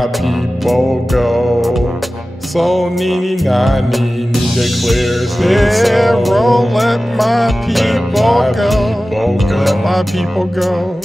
my people go. So Nini Na Nini declares Pharaoh, let my people go. Let my people go.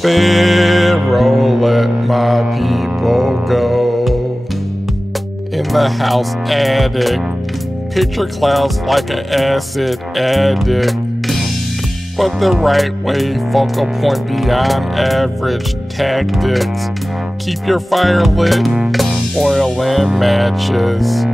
Pharaoh, let my people go. In the house attic, picture clouds like an acid addict. But the right way, focal point beyond average tactics. Keep your fire lit, oil and matches.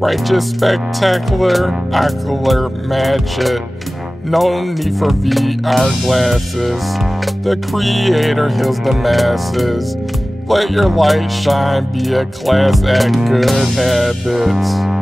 Righteous, spectacular, ocular magic. No need for VR glasses. The creator heals the masses. Let your light shine, be a class act, good habits.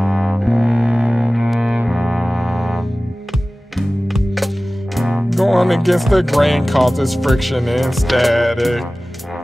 Going against the grain causes friction and static.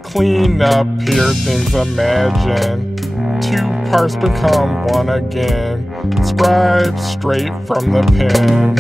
Clean up here, things imagine. Two parts become one again. Scribe straight from the pen.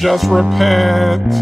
Just repent.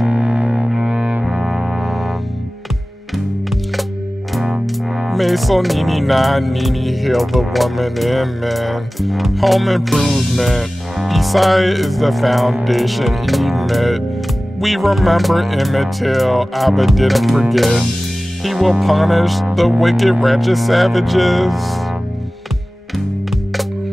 Meso Nini Na Nini heal the woman and man. Home improvement. Yissa'Yah is the foundation. Emit. We remember Emmett Till, Abba didn't forget. He will punish the wicked, wretched savages.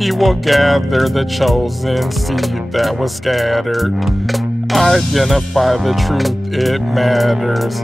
He will gather the chosen seed that was scattered. Identify the truth, it matters.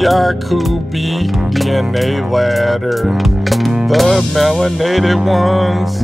Yakubi DNA ladder. The melanated ones,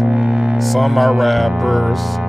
some are rappers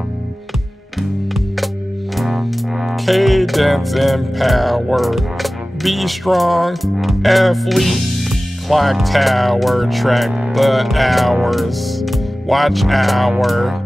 cadence and power. Be strong, athlete, clock tower, track the hours, watch hour.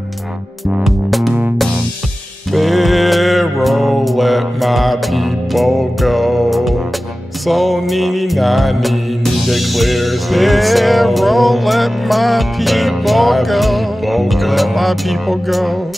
Pharaoh, let my people go. So Nini Na Nini declares Pharaoh, let my people go. Let my people go.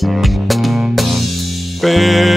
Pharaoh,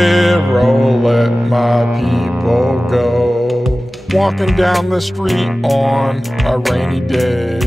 my people go. Walking down the street on a rainy day.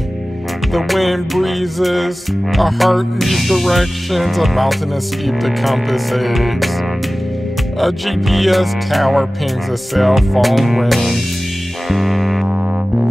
The wind breezes, a heart needs directions, a mountain is steep, the compass. A GPS tower pings, a cell phone rings.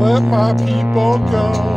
Let my people go.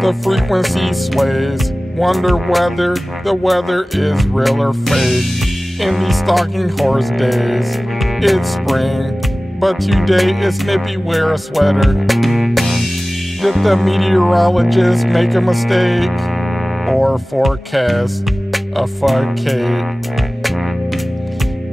The frequency sways, Wonder whether the weather is real or fake. In these stalking horse days, it's spring, but today it's nippy, wear a sweater. Did the meteorologist make a mistake? Or forecast a fudcate?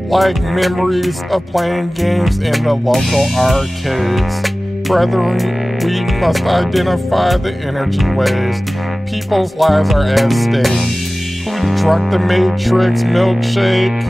Like memories of playing games in the local arcades. Brethren, we must identify the energy waves. People's lives are at stake. Drunk the Matrix milkshake?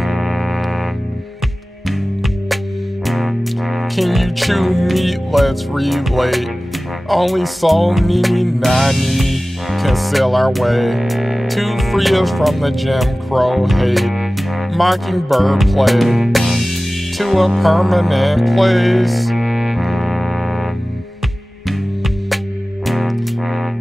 Can you chew meat? Let's relate. Only soul Nini Na Nini can sail our way to free us from the Jim Crow hate. Mockingbird play to a permanent place.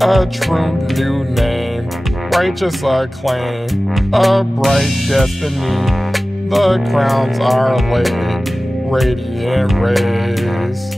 a true new name, righteous acclaim, a bright destiny. The crowns are laid, radiant rays.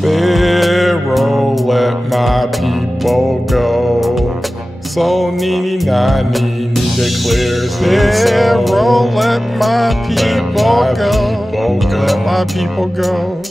Pharaoh, let my people go. So Nini Na Nini declares Pharaoh, let my people go. Let my people go.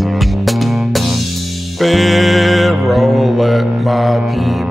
Pharaoh, let my people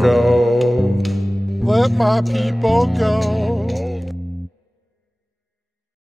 go. Let my people go.